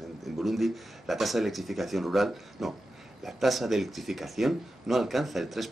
en, Burundi la tasa de electrificación rural, no, la tasa de electrificación no alcanza el 3%.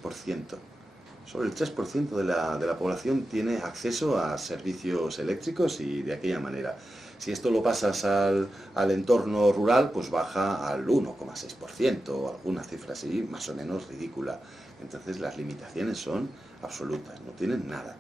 Solo el 3% de la, de la población tiene acceso a servicios eléctricos y de aquella manera. Si esto lo pasas al, al entorno rural, pues baja al 1,6% o alguna cifra así, más o menos ridícula. Entonces las limitaciones son absolutas, no tienen nada.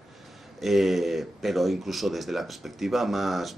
Eh, pero incluso desde la perspectiva más,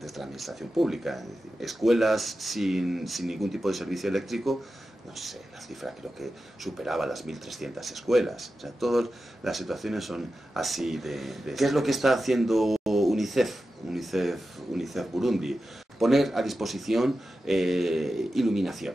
desde la administración pública, escuelas sin, sin, ningún tipo de servicio eléctrico, no sé, la cifra creo que superaba las 1.300 escuelas. O sea, todas las situaciones son así de, ¿Qué es lo que está haciendo UNICEF, UNICEF, UNICEF Burundi? Poner a disposición eh, iluminación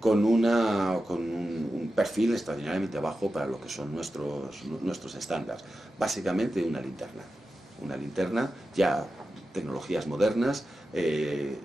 con, una, con un, perfil extraordinariamente bajo para lo que son nuestros, nuestros estándares. Básicamente una linterna. Una linterna, ya tecnologías modernas, eh,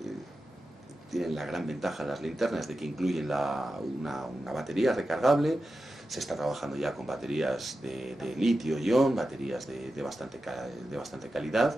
tienen la gran ventaja las linternas de que incluyen una, batería recargable, se está trabajando ya con baterías de, litio-ion, baterías de, bastante, de bastante calidad,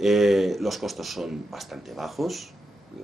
eh, los costos son bastante bajos,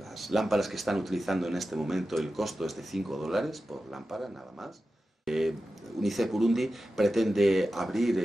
las lámparas que están utilizando en este momento, el costo es de 5 dólares por lámpara, nada más. Eh, UNICEF Burundi pretende abrir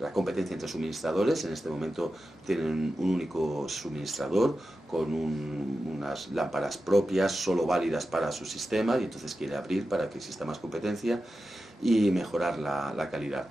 la competencia entre suministradores. En este momento tienen un único suministrador con unas lámparas propias, solo válidas para su sistema, y entonces quiere abrir para que exista más competencia y mejorar la calidad.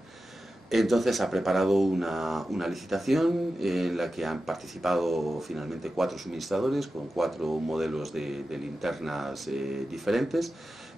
Entonces ha preparado una, licitación en la que han participado finalmente cuatro suministradores con cuatro modelos de, linternas eh, diferentes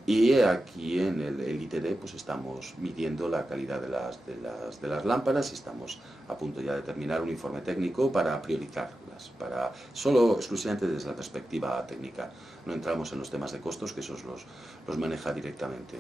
y aquí en el, ITD pues estamos midiendo la calidad de las, de, las, lámparas y estamos a punto ya de terminar un informe técnico para priorizarlas, para, solo exclusivamente desde la perspectiva técnica. No entramos en los temas de costos, que esos los, los maneja directamente.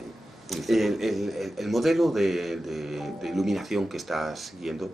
El, modelo de, iluminación que está siguiendo,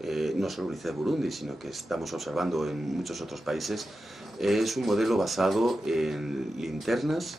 eh, no solo UNICEF Burundi, sino que estamos observando en muchos otros países, es un modelo basado en linternas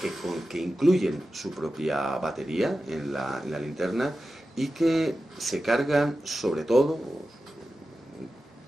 que, incluyen su propia batería en la, linterna y que se cargan sobre todo,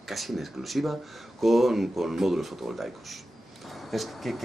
casi en exclusiva, con, módulos fotovoltaicos.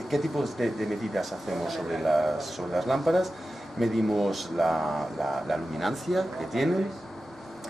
¿qué, tipos de, medidas hacemos sobre las, lámparas? Medimos la, luminancia que tienen,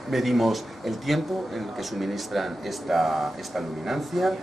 medimos el tiempo en el que suministran esta luminancia,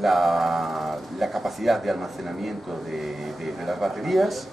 la, capacidad de almacenamiento de, las baterías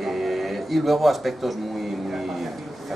eh, y luego aspectos muy,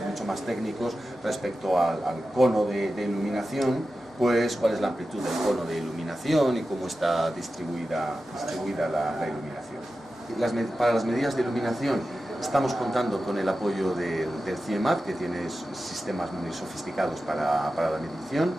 mucho más técnicos respecto al, cono de, iluminación, pues cuál es la amplitud del cono de iluminación y cómo está distribuida, distribuida la, iluminación. para las medidas de iluminación estamos contando con el apoyo del, del CIEMAT, que tiene sistemas muy sofisticados para, para la medición,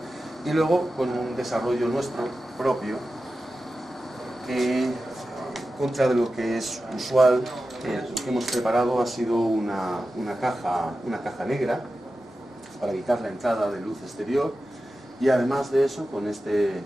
y luego con un desarrollo nuestro propio que contra de lo que es usual lo que hemos preparado ha sido una, caja, una caja negra para evitar la entrada de luz exterior y además de eso con este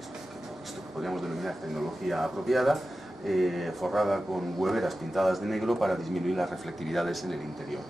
esto que podríamos denominar tecnología apropiada eh, forrada con hueveras pintadas de negro para disminuir las reflectividades en el interior.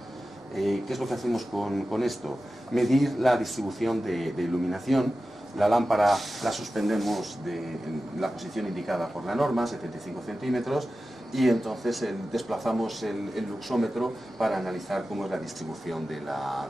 Eh, ¿Qué es lo que hacemos con, esto? Medir la distribución de iluminación la lámpara la suspendemos en la posición indicada por la norma, 75 centímetros, y entonces desplazamos el, luxómetro para analizar cómo es la distribución de la,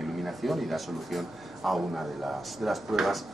iluminación y la solución a una de las, pruebas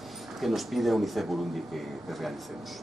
que nos pide UNICEF Burundi que realicemos.